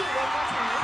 repeat one more time?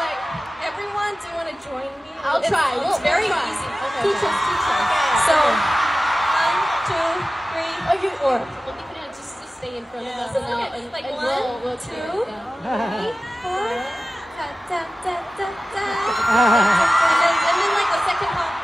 Like, everyone, do you want to join me? I'll It's- try. It's very try. easy. Okay. Teach us, teach us. So, one, two, three, Okay, four. Can just, stay in front of us and, Okay, and, like and one, we'll, we'll two, yeah. three, four. Da, da, da, da, and, then, and then, like, the second hop,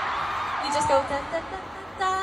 you just go da, da, da, da,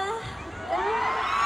da.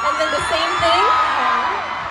And then the same thing.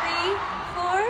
Three, four.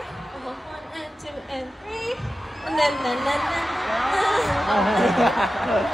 One and two and three. And then, na, na, na, na, na.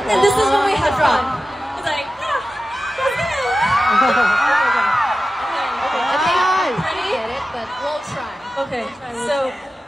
And then this is when we have fun. It's like, yeah. Okay, I Ready? get it, but we'll try. Okay, so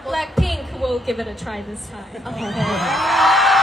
Blackpink will give it a try this time. Okay.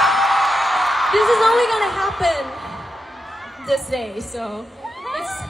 This is only gonna happen this day, so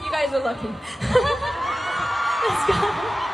you guys are lucky. Let's go.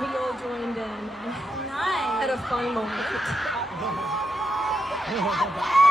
We all joined in. Nice. Had a fun moment.